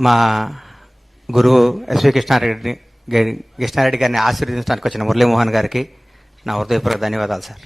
మా గురువు ఎస్వి కృష్ణారెడ్డి కృష్ణారెడ్డి గారిని ఆశీర్వదించడానికి వచ్చిన మురళీమోహన్ గారికి నా హృదయపూర్వక ధన్యవాదాలు సార్.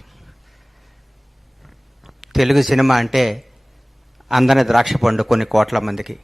తెలుగు సినిమా అంటే అందని ద్రాక్ష పండు కొన్ని కోట్ల మందికి.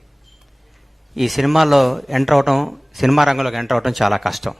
ఈ సినిమాలో ఎంటర్ అవటం సినిమా రంగంలోకి ఎంటర్ అవటం చాలా కష్టం.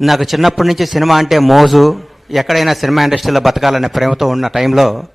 నాకు చిన్నప్పటి నుంచి సినిమా అంటే మోజు ఎక్కడైనా సినిమా ఇండస్ట్రీలో బతకాలనే ప్రేమతో ఉన్న టైంలో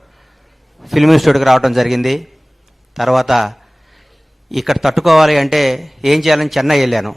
ఫిల్మ్ ఇన్స్టిట్యూట్కి రావడం జరిగింది. తర్వాత ఇక్కడ తట్టుకోవాలి అంటే ఏం చేయాలని చెన్నై వెళ్ళాను.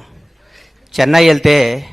చెన్నై వెళ్తే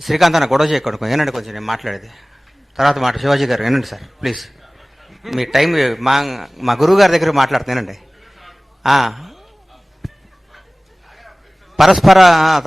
శ్రీకాంత్ అన్న గొడవ చేయకూడదు ఏనండి కొంచెం నేను మాట్లాడేది. తర్వాత మాట శివాజీ గారు వినండి సార్ ప్లీజ్. మీ టైం మా మా గురువు గారి దగ్గర మాట్లాడుతానండి పరస్పర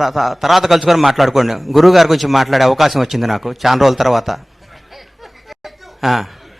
త- తర్వాత కలుసుకొని మాట్లాడుకోండి. గురువు గారి గురించి మాట్లాడే అవకాశం వచ్చింది నాకు చాలా రోజుల తర్వాత.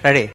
రెడీ.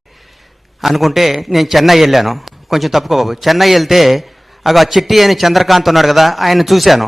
అనుకుంటే నేను చెన్నై వెళ్ళాను. కొంచెం తప్పుకోబాబు చెన్నై వెళ్తే అగో చిట్టి అని చంద్రకాంత్ ఉన్నాడు కదా ఆయన చూశాను.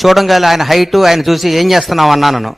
చూడంగానే ఆయన హైటు ఆయన చూసి ఏం చేస్తున్నావు అన్నాను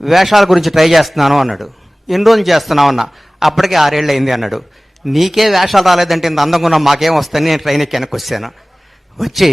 వేషాల గురించి ట్రై చేస్తున్నాను అన్నాడు. ఎన్ని రోజులు చేస్తున్నావు అన్నా? అప్పటికే ఆరేళ్ళు అయింది అన్నాడు. నీకే వేషాలు రాలేదంటే ఇంత అందంగా ఉన్నా మాకేం వస్తుంది నేను ట్రైన్ ఎక్కి వెనక్కి వచ్చాను వచ్చి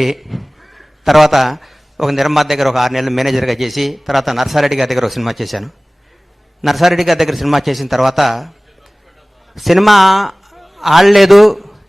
తర్వాత ఒక నిర్మాత దగ్గర ఒక ఆరు నెలలు మేనేజర్గా చేసి తర్వాత నర్సారెడ్డి గారి దగ్గర ఒక సినిమా చేశాను. నర్సారెడ్డి గారి దగ్గర సినిమా చేసిన తర్వాత సినిమా ఆడలేదు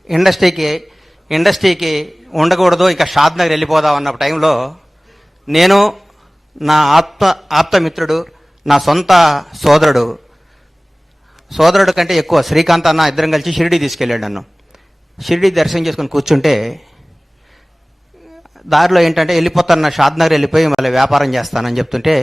ఇండస్ట్రీకి ఇండస్ట్రీకి ఉండకూడదు ఇక షాద్ నగర్ వెళ్ళిపోదాం అన్న టైంలో నేను నా ఆప్త ఆప్తమిత్రుడు నా సొంత సోదరుడు సోదరుడు కంటే ఎక్కువ శ్రీకాంత్ అన్న ఇద్దరం కలిసి షిరిడి తీసుకెళ్ళాడు నన్ను. షిరిడి దర్శనం చేసుకుని కూర్చుంటే దారిలో ఏంటంటే వెళ్ళిపోతాను షాద్ నగర్ వెళ్ళిపోయి మళ్ళీ వ్యాపారం చేస్తానని చెప్తుంటే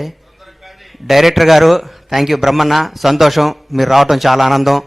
డైరెక్టర్ గారు థ్యాంక్ యూ బ్రహ్మన్న సంతోషం మీరు రావటం చాలా ఆనందం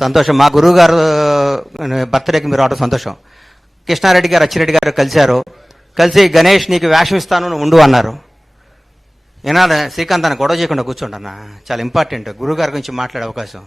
సంతోషం. మా గురువు గారు బర్త్డేకి మీరు రావడం సంతోషం. కృష్ణారెడ్డి గారు అచ్చిరెడ్డి గారు కలిశారు. కలిసి గణేష్ నీకు వేషం ఇస్తాను ఉండు అన్నారు. ఏనాడు శ్రీకాంత్ అన్న గొడవ చేయకుండా కూర్చోండి అన్న. చాలా ఇంపార్టెంట్. గురువు గారి గురించి మాట్లాడే అవకాశం.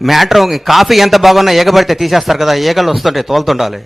మ్యాటర్ కాఫీ ఎంత బాగున్నా ఏగబడితే తీసేస్తారు కదా ఏగలు వస్తుంటాయి తోలుతుండాలి.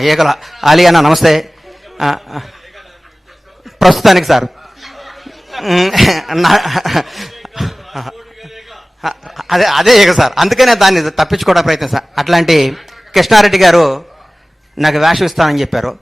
ఏగల ఆ, అలీ అన్న నమస్తే. ప్రస్తుతానికి సార్. అదే అదే ఇక సార్. అందుకనే దాన్ని తప్పించుకోవడం ప్రయత్నం సార్. అట్లాంటి కృష్ణారెడ్డి గారు నాకు వేషం ఇస్తానని చెప్పారు.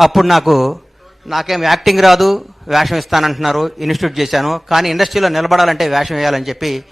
అప్పుడు నాకు నాకేం యాక్టింగ్ రాదు వేషం ఇస్తానంటున్నారు ఇన్స్టిట్యూట్ చేశాను. కానీ ఇండస్ట్రీలో నిలబడాలంటే వేషం వేయాలని చెప్పి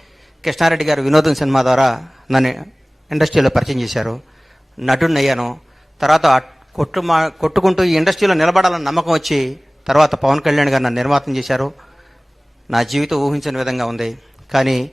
కృష్ణారెడ్డి గారు వినోదం సినిమా ద్వారా నన్ను ఇండస్ట్రీలో పరిచయం చేశారు. నటుడిని అయ్యాను. తర్వాత కొట్టు మా కొట్టుకుంటూ ఈ ఇండస్ట్రీలో నిలబడాలని నమ్మకం వచ్చి తర్వాత పవన్ కళ్యాణ్ గారు నన్ను నిర్మాతం చేశారు. నా జీవితం ఊహించని విధంగా ఉంది. కానీ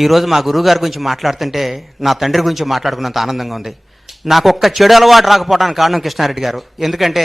ఈరోజు మా గురువుగారి గురించి మాట్లాడుతుంటే నా తండ్రి గురించి మాట్లాడుకున్నంత ఆనందంగా ఉంది. నాకు ఒక్క చెడు అలవాటు రాకపోవడానికి కారణం కృష్ణారెడ్డి గారు. ఎందుకంటే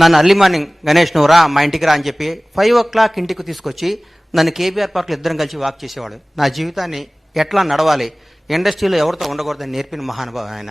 నన్ను అర్లీ మార్నింగ్ గణేష్ నువ్వు రా మా ఇంటికి రా అని చెప్పి ఫైవ్ ఓ క్లాక్ ఇంటికి తీసుకొచ్చి నన్ను కేబీఆర్ పార్క్లో ఇద్దరం కలిసి వాక్ చేసేవాడు. నా జీవితాన్ని ఎట్లా నడవాలి ఇండస్ట్రీలో ఎవరితో ఉండకూడదని నేర్పిన మహానుభావం ఆయన.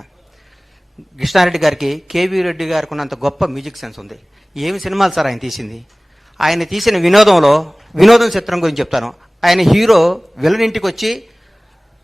కృష్ణారెడ్డి గారికి కేవీ రెడ్డి గారికి ఉన్నంత గొప్ప మ్యూజిక్ సెన్స్ ఉంది. ఏమి సినిమాలు సార్ ఆయన తీసింది? ఆయన తీసిన వినోదంలో వినోదం చిత్రం గురించి చెప్తాను. ఆయన హీరో విలన్ ఇంటికి వచ్చి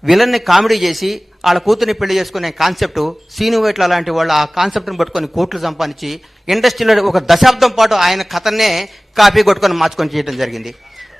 విలన్ని కామెడీ చేసి వాళ్ళ కూతుర్ని పెళ్ళి చేసుకునే కాన్సెప్ట్ సీను వైట్ల లాంటి వాళ్ళు ఆ కాన్సెప్ట్ని పట్టుకొని కోట్లు సంపాదించి ఇండస్ట్రీలో ఒక దశాబ్దం పాటు ఆయన కథనే కాపీ కొట్టుకొని మార్చుకొని చేయడం జరిగింది.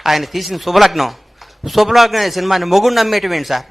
ఆయన తీసిన శుభలగ్నం. శుభలగ్నం అనే సినిమాని మొగుడు నమ్మేటివేంటి సార్?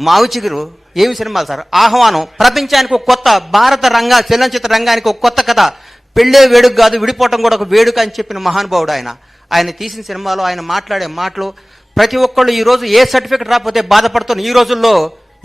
మావి చిగురు ఏమి సినిమాలు సార్? ఆహ్వానం. ప్రపంచానికి ఒక కొత్త భారత రంగ చలనచిత్ర రంగానికి ఒక కొత్త కథ. పెళ్ళే వేడుక కాదు విడిపోవటం కూడా ఒక వేడుక అని చెప్పిన మహానుభావుడు ఆయన. ఆయన తీసిన సినిమాలో ఆయన మాట్లాడే మాటలు ప్రతి ఒక్కళ్ళు ఈరోజు ఏ సర్టిఫికెట్ రాకపోతే బాధపడుతున్న ఈ రోజుల్లో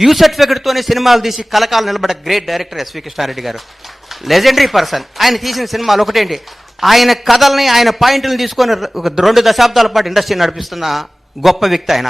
యూ సర్టిఫికెట్తోనే సినిమాలు తీసి కలకాలు నిలబడే గ్రేట్ డైరెక్టర్ ఎస్వి కృష్ణారెడ్డి గారు. లెజెండరీ పర్సన్ ఆయన తీసిన సినిమాలు ఒకటేంటి? ఆయన కథల్ని ఆయన పాయింట్లను తీసుకొని ఒక రెండు దశాబ్దాల పాటు ఇండస్ట్రీ నడిపిస్తున్న గొప్ప వ్యక్తి ఆయన.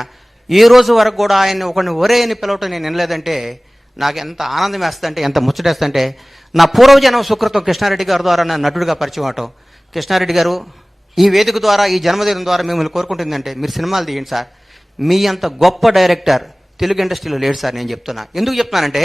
ఈ రోజు వరకు కూడా ఆయన ఒకరిని ఒరే అని పిలవటం నేను వినలేదంటే నాకు ఎంత ఆనందం వేస్తుందంటే ఎంత ముచ్చటేస్తుందంటే నా పూర్వజనం సుకృతం కృష్ణారెడ్డి గారి ద్వారా నా నటుడిగా పరిచయం అవటం. కృష్ణారెడ్డి గారు ఈ వేదిక ద్వారా ఈ జన్మదినం ద్వారా మిమ్మల్ని కోరుకుంటుందంటే మీరు సినిమాలు తీయండి సార్. మీ అంత గొప్ప డైరెక్టర్ తెలుగు ఇండస్ట్రీలో లేడు సార్ నేను చెప్తున్నా. ఎందుకు చెప్తున్నానంటే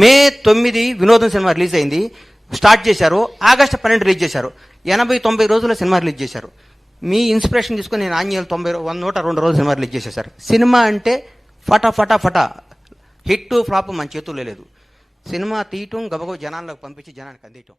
మే తొమ్మిది వినోదం సినిమా రిలీజ్ అయింది స్టార్ట్ చేశారు ఆగస్టు పన్నెండు రిలీజ్ చేశారు. ఎనభై తొంభై రోజుల సినిమా రిలీజ్ చేశారు. మీ ఇన్స్పిరేషన్ తీసుకుని నేను ఆంజనేయులు తొంభై వన్ నూట రెండు రోజులు సినిమా రిలీజ్ చేసేసారు సినిమా అంటే ఫటా ఫటా ఫటా. హిట్ ఫ్లాప్ మన చేతుల్లో లేదు. సినిమా తీయటం గబగబ జనాల్లోకి పంపించి జనానికి అందేయటం.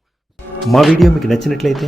మా వీడియో మీకు నచ్చినట్లయితే